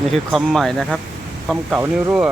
นี่คือคอมใหม่นะครับคอมเก่านี่รั่ว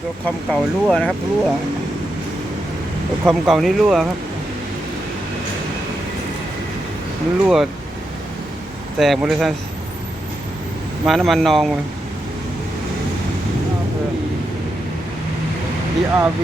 ตัวคอมเก่ารั่วนะครับ รั่วตัวคอมเก่านี่รั่วครับมันรั่ว แตกหมดเลยท่านมาน้ำมันนองมา DRV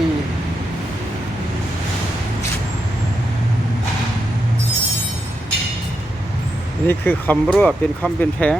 นี่คือคอมรั่วเป็นคอมเป็นแผง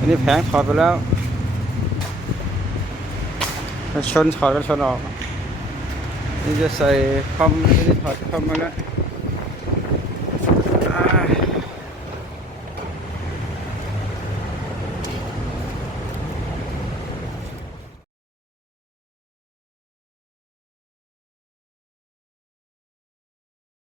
อันนี้แผงถอดไปแล้วชนถอดก็ชนออก นี่จะใส่คอมนี่ถอดคอมมาแล้ว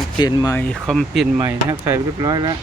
งเปลี่ยนใหม่คอมเปลี่ยนใหม่นะครับใส่เรียบร้อยแล้ว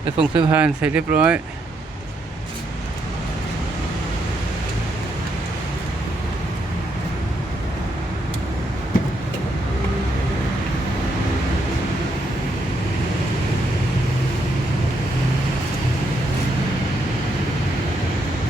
ไอ้ฟงสะพานใส่เรียบร้อย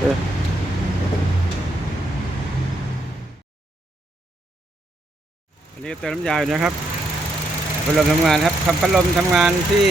เอออันนี้เติมน้ำยาอยู่นะครับ พัดลมทำงานครับทำพัดลมทำงานที่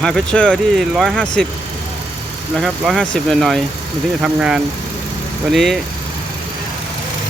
ไฮเพชเชอร์ที่ 150 นะครับ 150 หน่อยๆมันถึงจะทำงาน วันนี้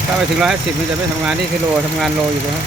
ถ้าไปถึง 150 มันจะไม่ทำงานที่กิโลทำงานโลอยู่นะครับ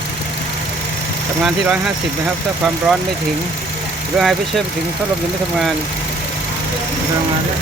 ทำงานที่ 150 นะครับ ถ้าความร้อนไม่ถึงหรือไฮเพชเชอร์ถึงพัดลมยังไม่ทำงานทำงานแล้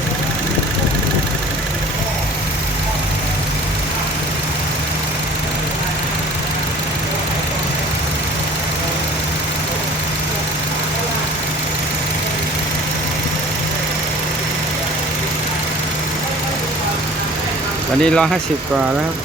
วันนี้ร้อยห้าสิบกว่าแล้วครับ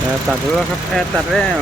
แอร์ตัดแล้วครับแอร์ตัดแล้ว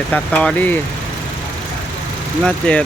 เออตัดต่อดีหน้าเจ็ด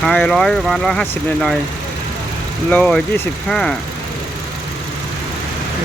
ไฮร้อยประมาณร้อยห้าสิบหน่อยโลยี่สิบห้า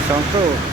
สองตู้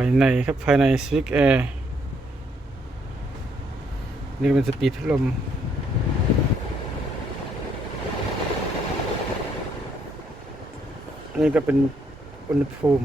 ายในครับภายในสวิกแอร์นี่เป็นสปีดพัดลมนี่ก็เป็นอุณหภูมิ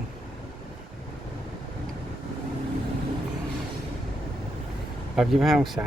ปรับ 25 องศา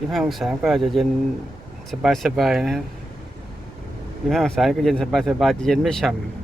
25 องศาก็จะเย็นสบายๆนะครับ 25 องศาก็เย็นสบายๆจะเย็นไม่ฉ่ำ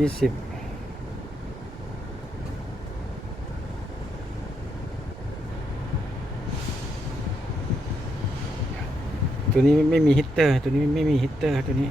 ยี่สิบตัวนี้ไม่มีฮิตเตอร์ ตัวนี้ไม่มีฮิตเตอร์ตัวนี้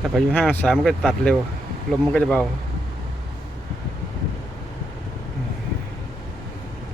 ถ้าไปอยู่ห้าสามมันก็ตัดเร็ว ลมมันก็จะเบา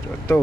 ออโต้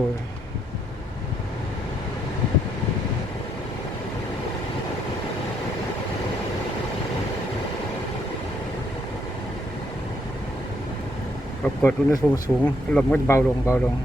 พอกดอุณหภูมิสูงลมก็จะเบาลงเบาลง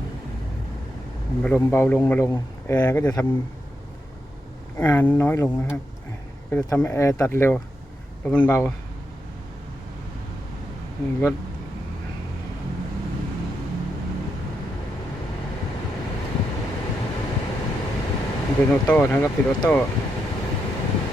มาลมเบาลงมาลง แอร์ก็จะทำงานน้อยลงนะครับ ก็จะทำให้แอร์ตัดเร็วลมมันเบารถเป็นออโต้นะครับปิดออโต้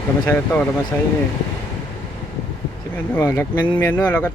เรามาใช้ออโต้เรามาใช้นี่ใช่ไหมนัวแล้วมันเมียนนัวเราก็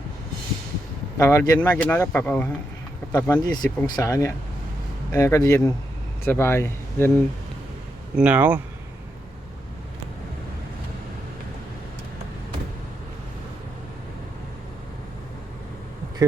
ปรับเอาเย็นมากเย็นน้อยก็ปรับเอาฮะปรับมันยี่สิบองศาเนี่ยแอร์ก็จะเย็นสบาย เย็นหนาวโอเค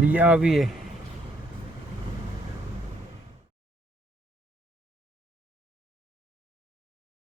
BRV